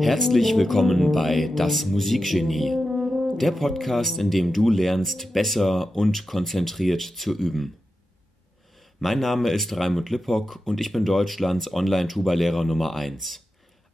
Herzlich willkommen bei Das Musikgenie, der Podcast, in dem du lernst, besser und konzentriert zu üben. Mein Name ist Raimund Lippock und ich bin Deutschlands Online-Tuba-Lehrer Nummer 1.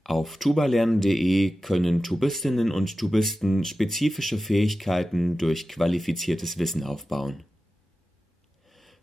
Auf tubalernen.de können Tubistinnen und Tubisten spezifische Fähigkeiten durch qualifiziertes Wissen aufbauen.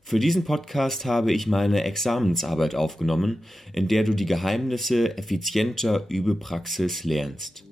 Für diesen Podcast habe ich meine Examensarbeit aufgenommen, in der du die Geheimnisse effizienter Übepraxis lernst.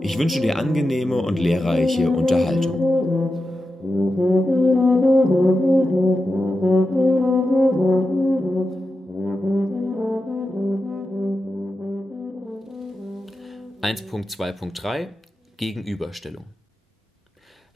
Ich wünsche dir angenehme und lehrreiche Unterhaltung. (1.2.3) Gegenüberstellung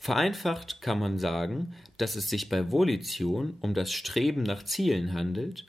Vereinfacht kann man sagen, dass es sich bei Volition um das Streben nach Zielen handelt,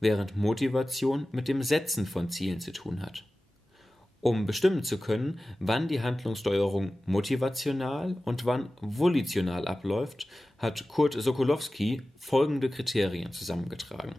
während Motivation mit dem Setzen von Zielen zu tun hat. Um bestimmen zu können, wann die Handlungssteuerung motivational und wann volitional abläuft, hat Kurt Sokolowski folgende Kriterien zusammengetragen.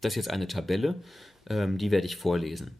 Das ist jetzt eine Tabelle, ähm, die werde ich vorlesen.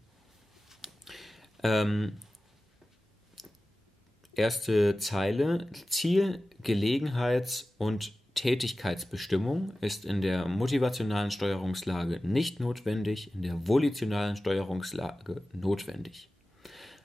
Erste Zeile. Ziel, Gelegenheits- und Tätigkeitsbestimmung ist in der motivationalen Steuerungslage nicht notwendig, in der volitionalen Steuerungslage notwendig.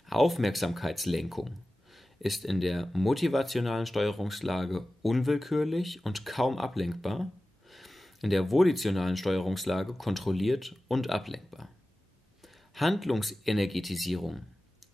Aufmerksamkeitslenkung ist in der motivationalen Steuerungslage unwillkürlich und kaum ablenkbar, in der volitionalen Steuerungslage kontrolliert und ablenkbar. Handlungsenergetisierung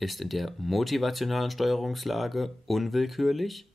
ist in der motivationalen Steuerungslage unwillkürlich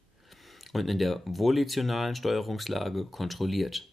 und in der volitionalen Steuerungslage kontrolliert.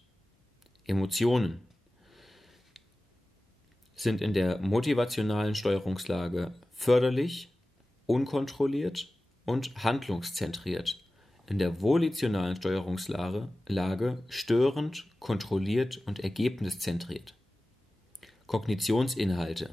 Emotionen sind in der motivationalen Steuerungslage förderlich, unkontrolliert und handlungszentriert, in der volitionalen Steuerungslage Lage störend, kontrolliert und ergebniszentriert. Kognitionsinhalte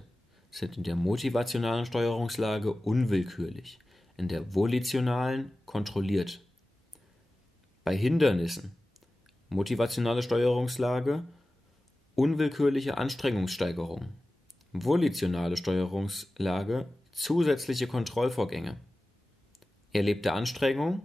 sind in der motivationalen Steuerungslage unwillkürlich, in der volitionalen kontrolliert. Bei Hindernissen motivationale Steuerungslage unwillkürliche Anstrengungssteigerung, volitionale Steuerungslage zusätzliche Kontrollvorgänge. Erlebte Anstrengung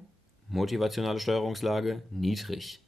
motivationale Steuerungslage niedrig,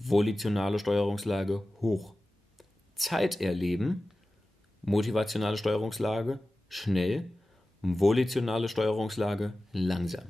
volitionale Steuerungslage hoch. Zeiterleben motivationale Steuerungslage schnell, volitionale Steuerungslage langsam.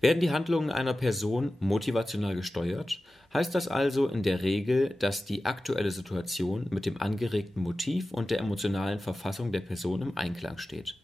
Werden die Handlungen einer Person motivational gesteuert, heißt das also in der Regel, dass die aktuelle Situation mit dem angeregten Motiv und der emotionalen Verfassung der Person im Einklang steht.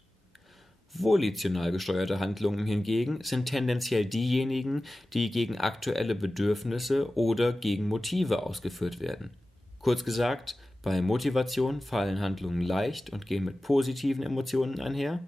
Volitional gesteuerte Handlungen hingegen sind tendenziell diejenigen, die gegen aktuelle Bedürfnisse oder gegen Motive ausgeführt werden. Kurz gesagt, bei Motivation fallen Handlungen leicht und gehen mit positiven Emotionen einher,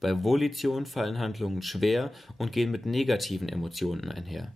bei Volition fallen Handlungen schwer und gehen mit negativen Emotionen einher.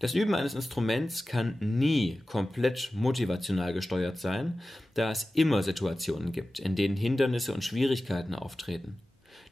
Das Üben eines Instruments kann nie komplett motivational gesteuert sein, da es immer Situationen gibt, in denen Hindernisse und Schwierigkeiten auftreten.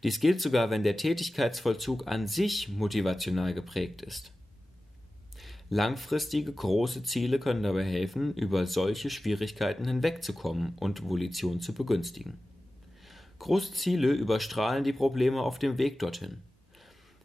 Dies gilt sogar, wenn der Tätigkeitsvollzug an sich motivational geprägt ist. Langfristige große Ziele können dabei helfen, über solche Schwierigkeiten hinwegzukommen und Volition zu begünstigen. Große Ziele überstrahlen die Probleme auf dem Weg dorthin.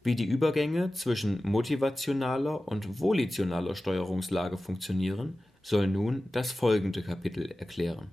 Wie die Übergänge zwischen motivationaler und volitionaler Steuerungslage funktionieren, soll nun das folgende Kapitel erklären.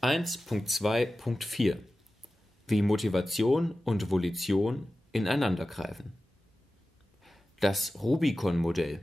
1.2.4 Wie Motivation und Volition ineinandergreifen. Das Rubicon-Modell.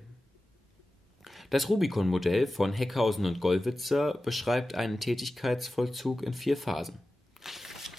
Das Rubicon-Modell von Heckhausen und Gollwitzer beschreibt einen Tätigkeitsvollzug in vier Phasen.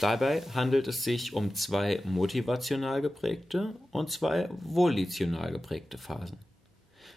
Dabei handelt es sich um zwei motivational geprägte und zwei volitional geprägte Phasen.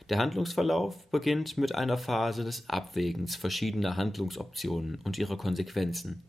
Der Handlungsverlauf beginnt mit einer Phase des Abwägens verschiedener Handlungsoptionen und ihrer Konsequenzen,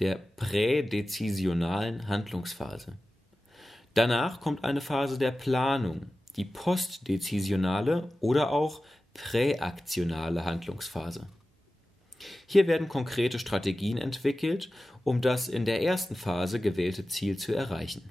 der prädezisionalen Handlungsphase. Danach kommt eine Phase der Planung, die postdezisionale oder auch präaktionale Handlungsphase. Hier werden konkrete Strategien entwickelt, um das in der ersten Phase gewählte Ziel zu erreichen.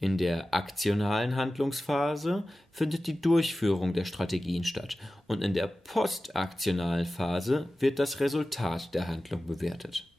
In der aktionalen Handlungsphase findet die Durchführung der Strategien statt und in der postaktionalen Phase wird das Resultat der Handlung bewertet.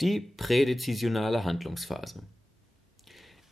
Die prädezisionale Handlungsphase.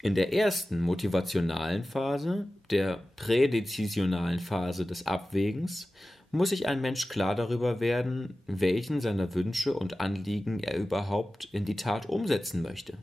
In der ersten motivationalen Phase, der prädezisionalen Phase des Abwägens, muss sich ein Mensch klar darüber werden, welchen seiner Wünsche und Anliegen er überhaupt in die Tat umsetzen möchte.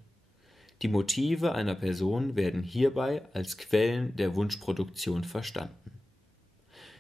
Die Motive einer Person werden hierbei als Quellen der Wunschproduktion verstanden.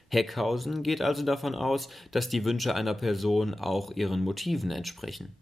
Heckhausen geht also davon aus, dass die Wünsche einer Person auch ihren Motiven entsprechen.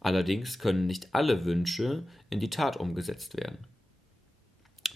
Allerdings können nicht alle Wünsche in die Tat umgesetzt werden.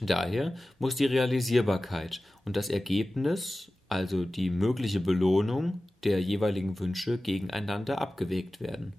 Daher muss die Realisierbarkeit und das Ergebnis also die mögliche Belohnung der jeweiligen Wünsche gegeneinander abgewägt werden.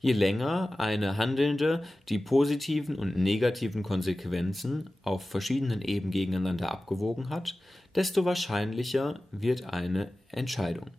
Je länger eine Handelnde die positiven und negativen Konsequenzen auf verschiedenen Ebenen gegeneinander abgewogen hat, desto wahrscheinlicher wird eine Entscheidung.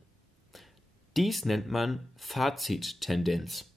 Dies nennt man Fazittendenz.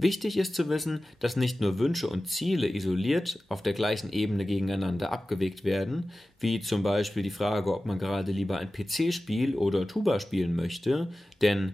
Wichtig ist zu wissen, dass nicht nur Wünsche und Ziele isoliert auf der gleichen Ebene gegeneinander abgewegt werden, wie zum Beispiel die Frage, ob man gerade lieber ein PC-Spiel oder Tuba spielen möchte, denn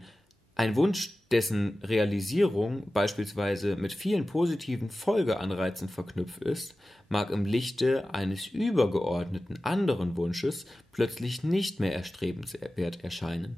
ein Wunsch, dessen Realisierung beispielsweise mit vielen positiven Folgeanreizen verknüpft ist, mag im Lichte eines übergeordneten anderen Wunsches plötzlich nicht mehr erstrebenswert erscheinen.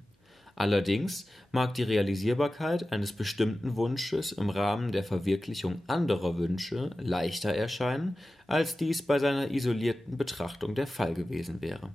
Allerdings mag die Realisierbarkeit eines bestimmten Wunsches im Rahmen der Verwirklichung anderer Wünsche leichter erscheinen, als dies bei seiner isolierten Betrachtung der Fall gewesen wäre.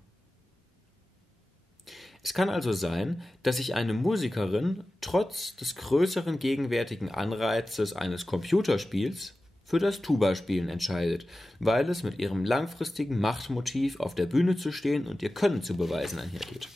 Es kann also sein, dass sich eine Musikerin trotz des größeren gegenwärtigen Anreizes eines Computerspiels für das Tuba-Spielen entscheidet, weil es mit ihrem langfristigen Machtmotiv auf der Bühne zu stehen und ihr Können zu beweisen einhergeht.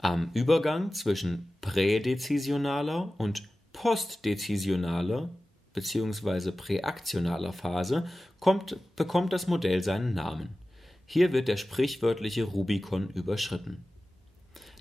Am Übergang zwischen prädezisionaler und postdezisionaler bzw. präaktionaler Phase kommt, bekommt das Modell seinen Namen. Hier wird der sprichwörtliche Rubikon überschritten.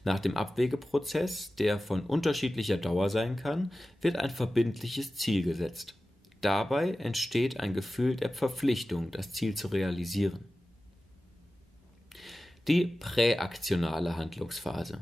Nach dem Abwägeprozess, der von unterschiedlicher Dauer sein kann, wird ein verbindliches Ziel gesetzt. Dabei entsteht ein Gefühl der Verpflichtung, das Ziel zu realisieren. Die präaktionale Handlungsphase.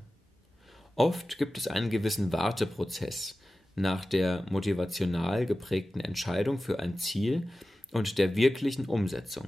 Oft gibt es einen gewissen Warteprozess nach der motivational geprägten Entscheidung für ein Ziel und der wirklichen Umsetzung.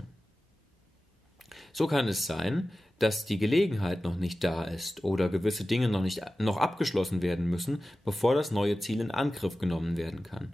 So kann es sein, dass die Gelegenheit noch nicht da ist oder gewisse Dinge noch nicht noch abgeschlossen werden müssen, bevor das neue Ziel in Angriff genommen werden kann.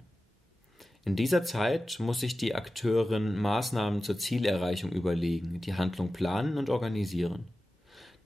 In dieser Zeit muss sich die Akteurin Maßnahmen zur Zielerreichung überlegen, die Handlung planen und organisieren.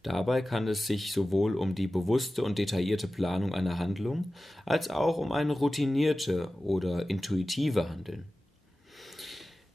Dabei kann es sich sowohl um die bewusste und detaillierte Planung einer Handlung als auch um eine routinierte oder intuitive Handeln.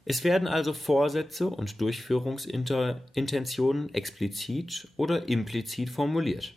Es werden also Vorsätze und Durchführungsintentionen explizit oder implizit formuliert.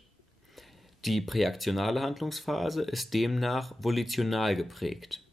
Die präaktionale Handlungsphase ist demnach volitional geprägt.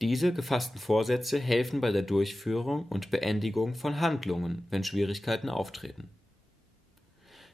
Diese gefassten Vorsätze helfen bei der Durchführung und Beendigung von Handlungen, wenn Schwierigkeiten auftreten.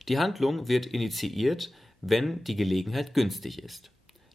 Die Handlung wird initiiert, wenn die Gelegenheit günstig ist.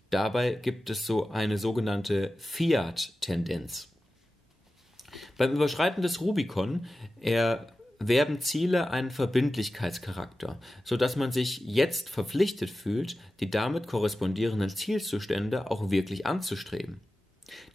Dabei gibt es so eine sogenannte Fiat-Tendenz. Beim Überschreiten des Rubikon erwerben Ziele einen Verbindlichkeitscharakter, sodass man sich jetzt verpflichtet fühlt, die damit korrespondierenden Zielzustände auch wirklich anzustreben.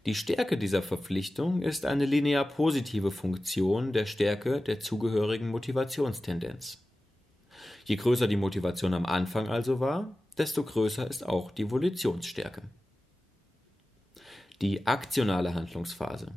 Die Stärke dieser Verpflichtung ist eine linear positive Funktion der Stärke der zugehörigen Motivationstendenz. Je größer die Motivation am Anfang also war, desto größer ist auch die Volitionsstärke. Die aktionale Handlungsphase.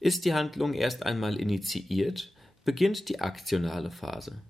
Ist die Handlung erst einmal initiiert, beginnt die aktionale Phase.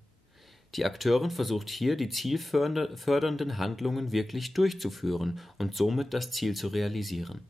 Die Akteurin versucht hier, die zielfördernden Handlungen wirklich durchzuführen und somit das Ziel zu realisieren.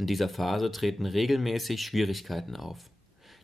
In dieser Phase treten regelmäßig Schwierigkeiten auf.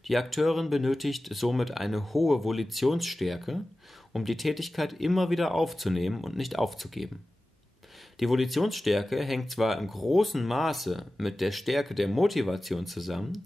Die Akteurin benötigt somit eine hohe Volitionsstärke, um die Tätigkeit immer wieder aufzunehmen und nicht aufzugeben. Die Volitionsstärke hängt zwar im großen Maße mit der Stärke der Motivation zusammen,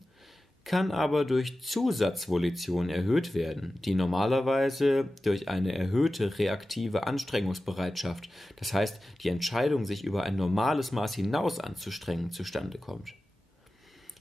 kann aber durch Zusatzvolition erhöht werden, die normalerweise durch eine erhöhte reaktive Anstrengungsbereitschaft, das heißt die Entscheidung, sich über ein normales Maß hinaus anzustrengen, zustande kommt.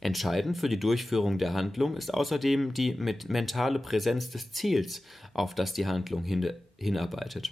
Entscheidend für die Durchführung der Handlung ist außerdem die mit mentale Präsenz des Ziels, auf das die Handlung hin, hinarbeitet.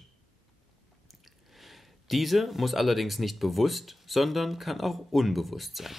Diese muss allerdings nicht bewusst, sondern kann auch unbewusst sein.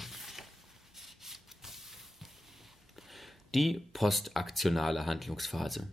Die postaktionale Handlungsphase.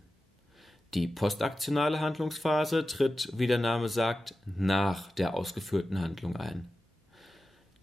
Die postaktionale Handlungsphase tritt, wie der Name sagt, nach der ausgeführten Handlung ein.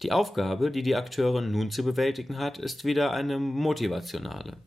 Die Aufgabe, die die Akteurin nun zu bewältigen hat, ist wieder eine motivationale.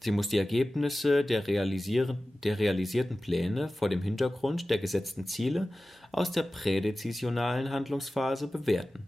Sie muss die Ergebnisse der, der, realisierten Pläne vor dem Hintergrund der gesetzten Ziele aus der prädezisionalen Handlungsphase bewerten.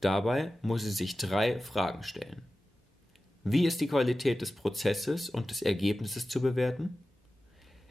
Dabei muss sie sich drei Fragen stellen. Wie ist die Qualität des Prozesses und des Ergebnisses zu bewerten?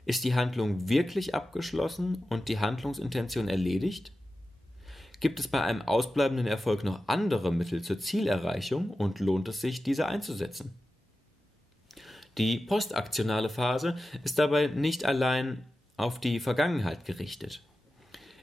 Ist die Handlung wirklich abgeschlossen und die Handlungsintention erledigt? Gibt es bei einem ausbleibenden Erfolg noch andere Mittel zur Zielerreichung und lohnt es sich, diese einzusetzen? Die postaktionale Phase ist dabei nicht allein auf die Vergangenheit gerichtet.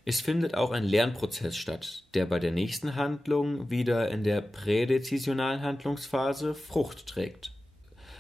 Es findet auch ein Lernprozess statt, der bei der nächsten Handlung wieder in der prädezisionalen Handlungsphase Frucht trägt.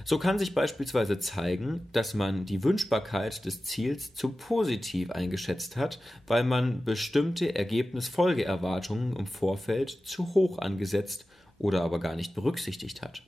So kann sich beispielsweise zeigen, dass man die Wünschbarkeit des Ziels zu positiv eingeschätzt hat, weil man bestimmte Ergebnisfolgeerwartungen im Vorfeld zu hoch angesetzt oder aber gar nicht berücksichtigt hat.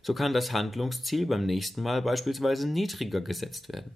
So kann das Handlungsziel beim nächsten Mal beispielsweise niedriger gesetzt werden.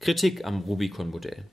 Kritik am Rubicon-Modell.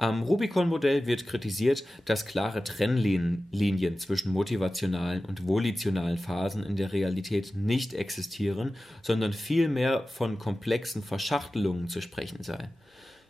Am Rubicon-Modell wird kritisiert, dass klare Trennlinien zwischen motivationalen und volitionalen Phasen in der Realität nicht existieren, sondern vielmehr von komplexen Verschachtelungen zu sprechen sei.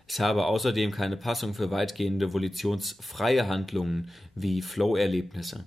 Es habe außerdem keine Passung für weitgehende volitionsfreie Handlungen wie Flow-Erlebnisse.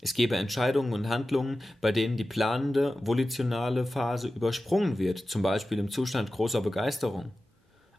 Es gebe Entscheidungen und Handlungen, bei denen die planende volitionale Phase übersprungen wird, zum Beispiel im Zustand großer Begeisterung.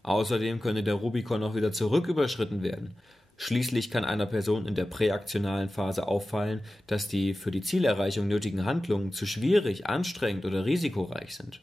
Außerdem könne der Rubikon auch wieder zurück überschritten werden. Schließlich kann einer Person in der präaktionalen Phase auffallen, dass die für die Zielerreichung nötigen Handlungen zu schwierig, anstrengend oder risikoreich sind.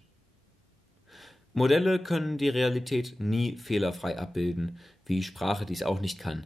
Modelle können die Realität nie fehlerfrei abbilden, wie Sprache dies auch nicht kann.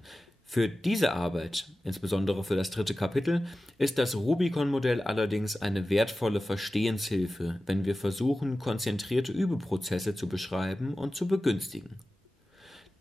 Für diese Arbeit, insbesondere für das dritte Kapitel, ist das Rubicon-Modell allerdings eine wertvolle Verstehenshilfe, wenn wir versuchen, konzentrierte Übeprozesse zu beschreiben und zu begünstigen.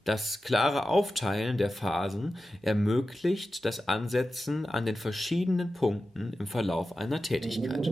Das klare Aufteilen der Phasen ermöglicht das Ansetzen an den verschiedenen Punkten im Verlauf einer Tätigkeit.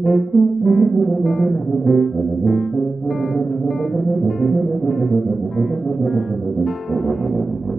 Thank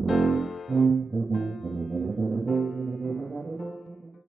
you.